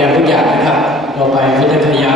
อย่างทุกอย่างนะครับเราไปพุทธคยา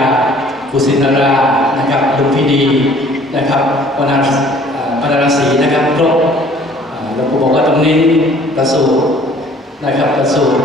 กุสินารา นะครับลุมพินีนะครับวนาอ่าปนาราศีนะครับครบอ่าหลวงปู่บอกว่าตรงนี้ประสูตินะครับประสูติ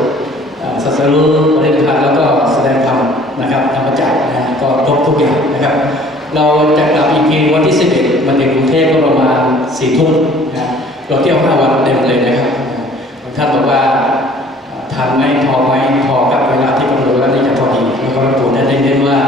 อ่าสัสรู้ปรินิพพานแล้วก็แสดงธรรมนะครับธรรมจักรนะก็ครบทุกอย่างนะครับ เราจะกลับอีกทีวันที่ 11มาถึงกรุงเทพก็ประมาณ4ทุ่มนะเราเที่ยว5วันเต็มเลยนะครับท่านบอกว่า ทันไหมพอไหมพอกับเวลาที่กำหนดแล้วนี่จะพอดีแล้วก็หลวงปู่ได้เน้นว่า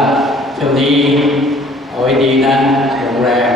เที่ยวนี้เอาไว้ดีนะโรงแรม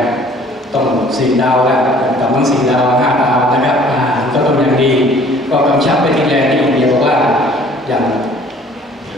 ต้องสี่ดาวแหละแต่ต้องสี่ดาวห้าดาวนะครับอาหารก็ต้องอย่างดี ก็กำชับไปที่แรงที่อินเดียบอกว่าอย่าง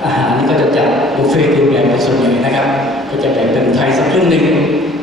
อาหารนี่ก็จะจัดบุฟเฟ่ต์ที่โรงแรมเป็นส่วนใหญ่นะครับ ก็จะแบ่งเป็นไทยสักครึ่งหนึ่ง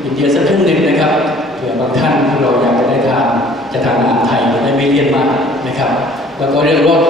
อินเดียสักครึ่งหนึ่งนะครับเผื่อบางท่านที่เราอยากจะได้ทานจะทานอาหารไทยจะได้ไม่เลี่ยนมากนะครับ แล้วก็เรื่องรถ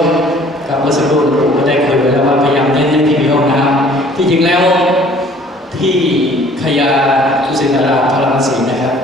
ครับเมื่อสักครู่หลวก็ได้คุยไว้แล้วว่าพยายามเน้นเรื่องที่มีห้องน้ำที่จริงแล้วที่ขยาสุสินาราพระรามสีนะครับ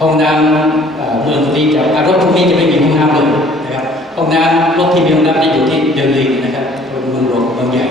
ห้องน้ำเอ่อเมืองพวกนี้จะอารถพวกนี้จะไม่มีห้องน้ำเลยนะครับห้องน้ำรถที่มีห้องน้ำจะอยู่ที่เดลิงนะครับเมืองหลวงเมืองใหญ่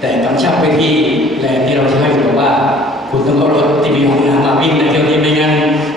แต่กำชับไปที่แลนด์ที่เราใช้บอกว่า คุณต้องเอารถที่มีห้องน้ำมาวิ่งในเที่ยวนี้ไม่งั้น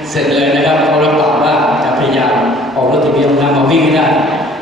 เสร็จเลยนะครับเขารับปากว่าจะพยายามเอารถที่มีห้องน้ำมาวิ่งให้ได้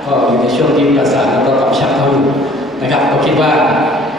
ก็อยู่ในช่วงที่ประสานแล้วก็ กำชับเขาอยู่นะครับก็คิดว่า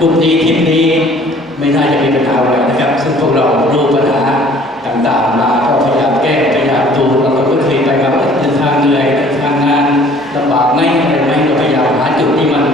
กลุ่มนี้ทริปนี้ไม่น่าจะมีปัญหาอะไรนะครับ ซึ่งพวกเรารู้ปัญหาต่างๆมาก็พยายามแก้พยายามดูเราก็เคยไปกับเดินทางเหนื่อยเดินทางงานลำบากไหมอะไรไหมเราพยายามหาจุดที่มัน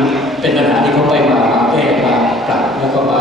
เป็นปัญหาที่เขาไปมามาแก้มาปรับแล้วก็มา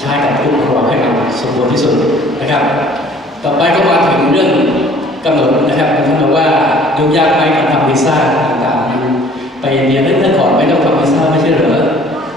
ใช้กับทุกครัวให้มันสมบูรณ์ที่สุดนะครับ ต่อไปก็มาถึงเรื่องกำหนดนะครับท่านบอกว่ายุ่งยากไหมการทำวีซ่าต่า ไปอินเดียเมื่อก่อนไม่ต้องทำวีซ่าไม่ใช่เหรอ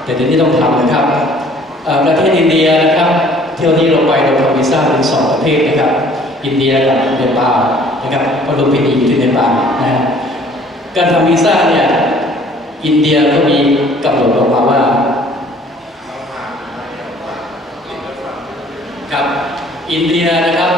แต่เดี๋ยวนี้ต้องทำนะครับประเทศอินเดียนะครับ เที่ยวนี้เราไปเราทำวีซ่าถึงสองประเทศนะครับ อินเดียกับเนปาลนะครับเพราลุมพินีอยู่ที่เนปาลนะฮะการทำวีซ่าเนี่ยอินเดียก็มีกำหนดออกมาว่าครับอินเดียนะครับ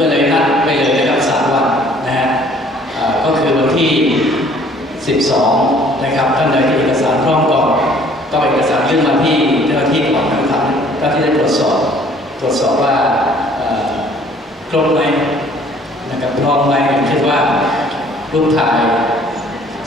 ก็เลยนัดไปเลยนะครับสามวันนะฮะก็คือวันที่ 12 นะครับท่านใดที่เอกสารพร้อมก่อนต้องเอาเอกสารยื่นมาที่เจ้าหน้าที่ก่อนนะครับเจ้าหน้าที่ได้ตรวจสอบตรวจสอบว่าครบไหมนะครับพร้อมไหมอย่างเช่นว่ารูปถ่าย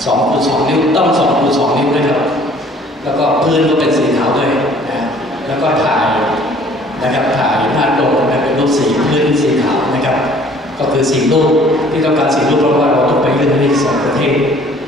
สองคูณสองนิ้วต้องสองคูณสองนิ้วด้วยครับแล้วก็พื้นก็เป็นสีขาวด้วยนะแล้วก็ถ่าย นะครับถ่ายหน้าโดมนะเป็นรูปสีพื้นสีขาวนะครับ ก็คือสีรูปที่ต้องการสีรูปเพราะว่าเราต้องไปยื่นให้สองประเทศ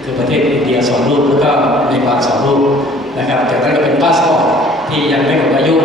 คือประเทศอินเดียสองรูปแล้วก็ในบาลสองรูปนะครับจากนั้นก็เป็นพาสปอร์ตที่ยังไม่หมดอายุ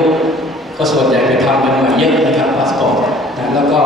ก็ส่วนใหญ่ไปทำกันมาเยอะนะครับพาสปอร์ตนะแล้วก็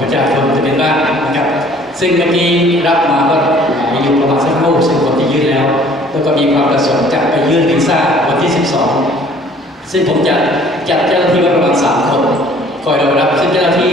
ประชาชนจะเป็นบ้านนะครับ ซึ่งเมื่อกี้รับมาก็มีอยู่ประมาณสักห้าสิบคนที่ยื่นแล้ว แล้วก็มีความประสงค์จะไปยื่นวีซ่าวันที่ 12 ซึ่งผมจะจัดเจ้าหน้าที่ไว้ประมาณ3คนคอยรอรับซึ่งเจ้าหน้าที่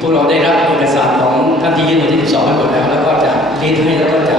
พวกเราได้รับเอกสารของท่านที่ยื่นวันที่12ไปหมดแล้วแล้วก็จะรีดให้แล้วก็จะ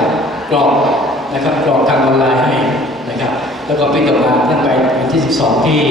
กรอกนะครับกรอกทางออนไลน์ให้นะครับ แล้วก็ปริ้นออกมาท่านไปวันที่ 12 ที่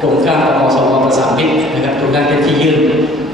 ตรงข้ามกับมสวประสานมิตรนะครับตรงนั้นเป็นที่ยื่น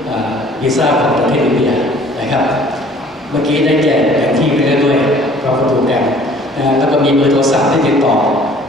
อ่าวีซ่าของประเทศอินเดียนะครับ เมื่อกี้ได้แจกแผนที่ไปแล้วด้วยพร้อมกับโปรแกรมนะฮะแล้วก็มีเบอร์โทรศัพท์ที่ติดต่อ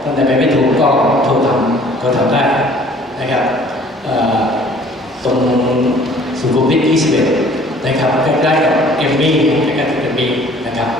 ท่านใดไปไม่ถูกก็โทรทำโทรทำได้นะครับตรงสุขุมวิท 21 นะครับใกล้ๆกับเอมมี่ใกล้ๆกับเอมมี่นะครับ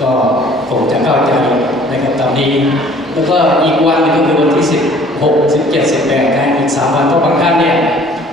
ก็คงจะเข้าใจนะครับตามนี้ แล้วก็อีกวันนึงก็คือวันที่ 16 17 18นะอีก 3 วันเพราะบางท่านเนี่ย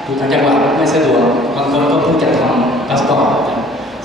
อยู่ทางจังหวัดไม่สะดวกบางคนก็เพิ่งจะทำพาสปอร์ต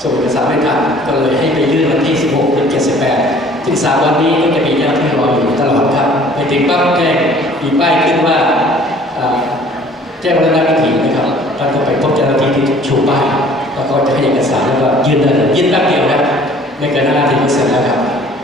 ส่งเอกสารไม่ทันก็เลยให้ไปยื่นวันที่ 16 17 18 ถึง3วันนี้ก็จะมีเจ้าหน้าที่รออยู่ตลอดครับไปถึงปั๊บแจ้งมีป้ายขึ้นว่าแจ้งวัฒนวิถีนะครับท่านก็ไปพบเจ้าหน้าที่ที่ชูป้ายแล้วก็จะให้เอกสารแล้วก็ยื่นได้ยื่นแป๊บเดียวครับไม่เกินห้านาทีก็เสร็จแล้วครับ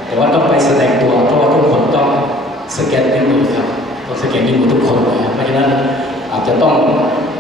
แต่ว่าต้องไปแสดงตัวเพราะว่าทุกคนต้องสแกนนิ้วมือครับต้องสแกนนิ้วมือทุกคนนะครับเพราะฉะนั้นอาจจะต้อง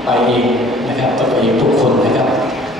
ไปเองนะครับต้องไปเองทุกคนนะครับ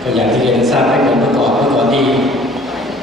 ก็อย่างที่เรียนทราบไม่เหมือนเมื่อก่อนเมื่อก่อนที่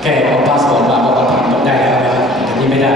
แค่เอาพาสปอร์ตมาบอกว่าทำได้แล้วนะครับแต่นี้ไม่ได้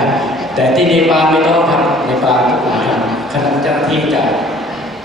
แต่ที่เนปาลไม่ต้องทำเนปาลทุกหลายขณะเจ้าหน้าที่จะ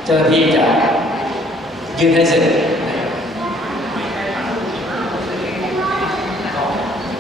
เจ้าหน้าที่จะยื่นให้เสร็จ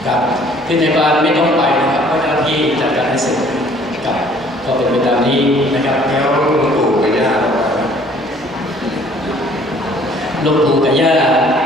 ครับที่ในบ้านไม่ต้องไปนะครับเจ้าหน้าที่จัดการให้เสร็จครับก็เป็นไปตามนี้นะครับแล้วหลวงปู่ไปบญาติ ลงปู่กับย่า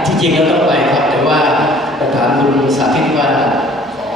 ที่จริงแล้วต้องไปครับ แต่ว่าประธานคุณสาธิตว่าขอ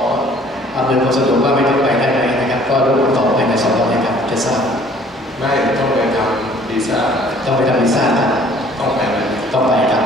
เอาเป็นความสะดวกว่าไม่ต้องไปได้ไหมนะครับ ก็รู้คำตอบภาในสองวันนะครับจะทราบไม่ต้องไปทำดีซ่าต้องไปทำดีซ่าครับต้องไปไหมต้องไปครับ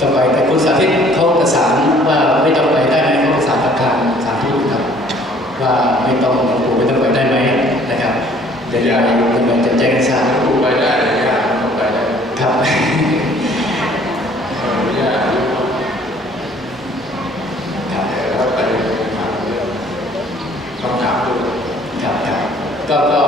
จะไปแต่คุณสาธิตเขาประสานว่าไม่ต้องไปได้ไหมเขาประสานกับทางสาธิตครับว่าไม่ต้องผมไม่ต้องไปได้ไหมนะครับเดี๋ยวยังไงจะแจ้งทราบาไปได้ไหมครับต้องไปได้ครับ ก็ก็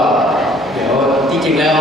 เดี๋ยวจริงๆแล้ว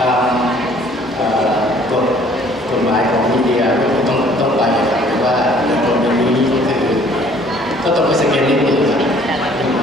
ตามกฎกฎหมายของอินเดียก็ต้องต้องไปครับว่าในกฎหมายนี้คือก็ต้องไปสแกนนิ้วมือครับ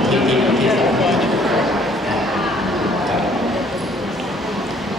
ที่ที่ที่สำคัญบ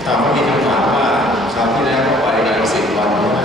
ถามว่ามีคำถามว่าคราวที่แล้วเขาไปกันสิบวันใช่ไหม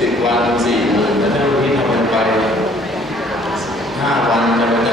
สิบวันสี่หมื่นแล้วที่ทำกันไปห้าวันจะเป็น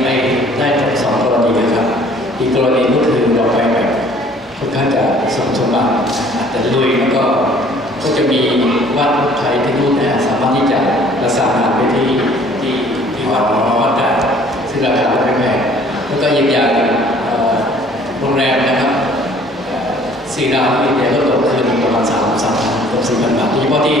ฉพาะที่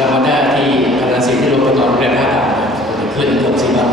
ราโมด้าที่กาลสินที่โรงพยาตอนแรงห้าดาวขึ้นเกือบสีบาท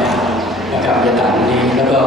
นะครับจะต่างนี้ แล้วก็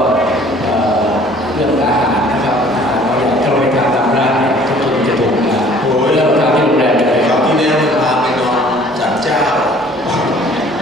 เรื่องอาหารนะครับอาหรเราอยากจะไปทานตามร้านทุกคนจะถูกนะโอ้ยแล้วทานที่โรงแรมเลยครับที่แน่จะพาไปนอนจัดเจ้า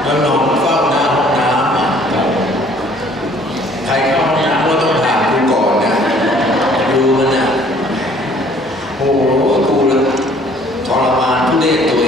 แล้วนอนเฝ้าหน้าห้องน้ำใครเข้าห้องน้ำก็ต้องถามดูก่อนนะดูมันนะโอ้โหดูแล้ทรมานทุเรศตัว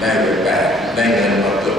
ได้ไปแปดได้เงินมาเกือบ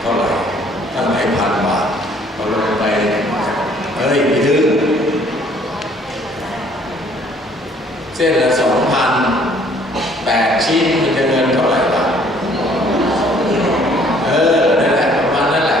เท่าไหร่ตั้งหลายพันบาทพอลงไปเฮ้ยพี่ถึงเส้นละสองพันแปดชิ้นมันจะเงินเท่าไหร่ล่ะเออนั่นแหละประมาณนั่นแหละ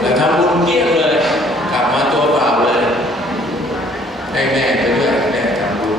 แต่ทำบุญเกลี้ยงเลย กลับมาตัวเปล่าเลยให้แม่ไปด้วยแม่ทำบุญ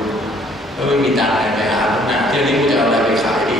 แล้วไม่มีตังค์ไปหาลูกหน้าเที่ยวนี้กูจะเอาอะไรไปขายดี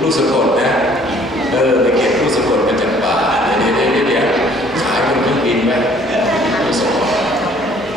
ลูกสะกดนะ เออไปเก็บลูกสะกดมาจากป่าเดี๋ยวเดี๋ยวเดี๋ยวเดี๋ยวขายบนเครื่องบินไปลูกสะกด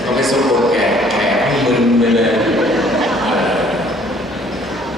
เขาไปสะกดแขกแขกให้มึนไปเลยเออ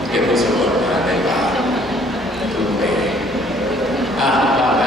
เก็บลูกสะกดมาในป่าทุ่มไปอะว่าไป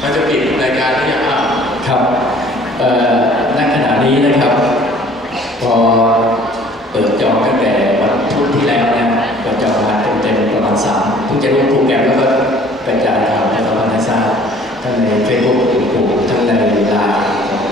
มันจะปิด รายการที่ยังครับเอ่อณขณะนี้นะครับ พอเปิดจองตั้งแต่วันพุธที่แล้วนะเปิดจองมาเต็มๆประมาณสามเพิ่งจะรู้โปรแกรมแล้วก็กระจายข่าวให้เราได้ทราบทั้งในเฟซบุ๊กกลุ่มทั้งในไลน์ของ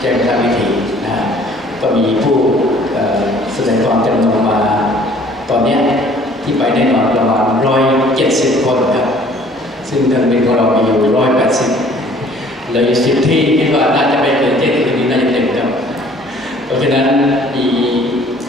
แจ้งทางวิธีนะฮะก็มีผู้แสดงความจำนงมา ตอนนี้ที่ไปแน่นอนประมาณร้อยเจ็ดสิบคนครับ ซึ่งทางเป็นของเรามีอยู่ ร้อยแปดสิบเหลยสิบที่คิดว่าน่าจะไปเกินเจ็ดคืนนี้น่าจะเต็มครับเพราะฉะนั้นมี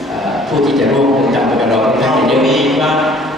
เอ่อผู้ที่จะร่วมเดินทางไปกับเราค่อนข้างจะเยอะมีบ้าง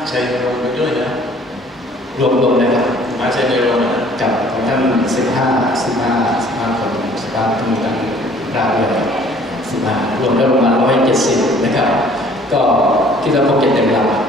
ชัยนรงค์ไปด้วยนะรวมรวมนะครับมาชัยนรงค์นะกับของท่านสิบห้าสิบห้าสิบห้าคนสิบห้าทั้งหมดทั้งราวเลยสิบห้ารวมแล้วประมาณร้อยเจ็ดสิบนะครับ ก็คิดว่าคงจะเต็มลำนะ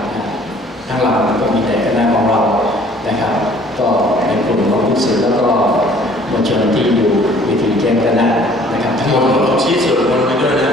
ทั้งลำก็มีแต่คณะของเรานะครับ ก็ในกลุ่มของผู้สื่อแล้วก็ มวลชนที่อยู่วิธีแจ้งคณะนะครับทั้งหมดเราชี้ส่วนบนไปด้วยนะ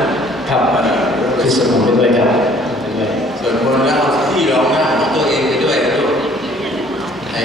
ครับเออคือสมุนไปด้วยครับไปด้วยส่วนบนแล้วเอาที่รองนั่งของตัวเองไปด้วยนะลูกให้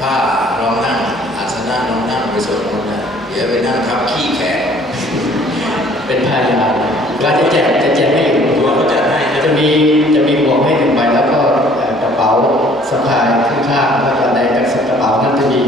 ผ้ารองนั่งอาสนะรองนั่งไปส่วนบนนะเดี๋ยวไปนั่งทับขี้แขกเป็นผ้ายาวเราจะแจกจะแจกให้อยู่ตัวเขาจัดให้นะจะมีจะมีหมวกให้หนึ่งใบแล้วก็เอ่อกระเป๋าสะพายข้างๆแล้วก็ในกระเป๋านั้นจะมี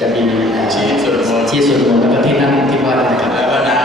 จะมีเอ่อชี้ส่วนบนที่ส่วนบนแล้วก็ที่นั่งที่ว่านะครับแล้วก็น้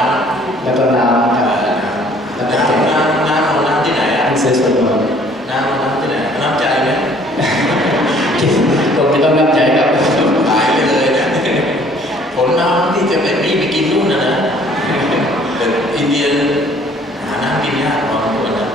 แล้วก็น้ำำครับน้ำน้ำน้ำเอาน้ำที่ไหนหอะนังสือส่วนบนน้ำเอาน้ำที่ไหนน้ำใจไหมตรงนี้ต้องนับใจครับตายไปเลยนะผลน้ำที่จะเป็นนี่ไปกินนู่นนะนะแต่อินเดียหาน้ำกินยากพอสมควรนะ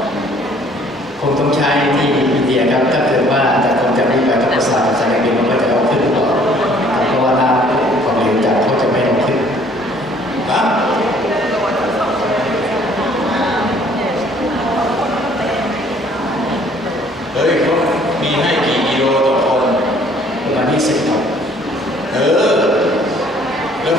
คงต้องใช้ที่อินเดียครับถ้าเกิดว่าจากคนจะรีบไปกับภาษาภาษาอังกฤษมันก็จะ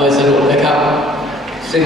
โดยสรุปนะครับ ซึ่ง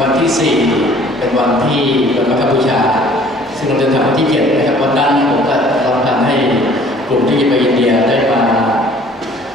วันที่ 4 เป็นวันที่วันมาคบูชา ซึ่งเราจะทำวันที่7นะครับวันนั้นผมก็รับการให้กลุ่มที่ไปอินเดียได้มา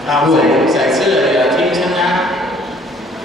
อาวยใส่เสื้อทีมชนะ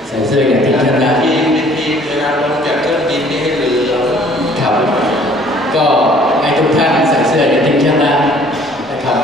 ใส่เสื้ออย่างทีมชนะที่เป็นทีมเวลาลงจากเครื่องบินนี่ให้เหลือครับก็ให้ทุกท่านใส่เสื้ออย่างทีมชนะนะครับ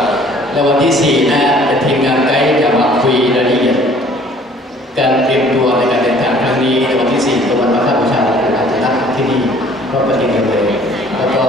แล้ววันที่4นะเป็นทีม ก็ประดิษฐ์กันเลย แล้วก็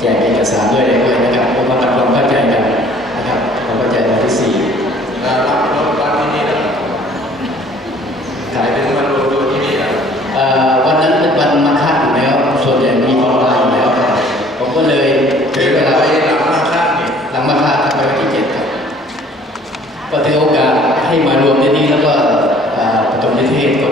แจกเอกสารด้วยอะไรด้วยนะครับเพื่มาทำความเข้าใจกันนะครับความเข้าใจวันที่สี่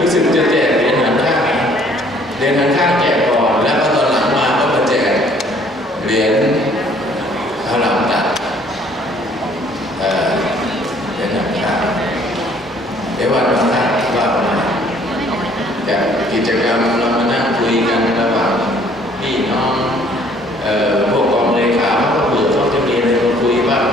รู้สึกจะแจกเหรียญหันข้างเหรียญหันข้างแจกก่อน แล้วก็ตอนหลังมาก็มาแจกเหรียญ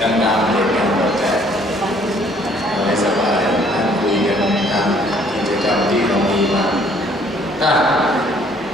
กันลามเด็กกันแบบแต่สบายคุยกันตามกิจกรรมที่เรามีมาถ้า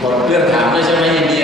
หมดเรื่องถามไม่ใช่ไหมอินเดีย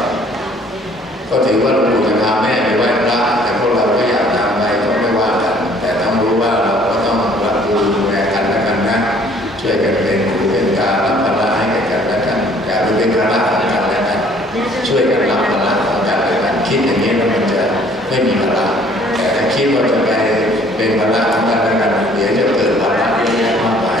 ระทำงกันและกันเดี๋ยจะเกิดภาระเยอะแยะมากมาย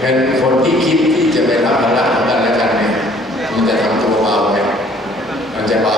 เป็นคนที่คิดที่จะไปรับภาระของกันและกันเนี่ยมันจะทำตัวเบาไงมันจะเบา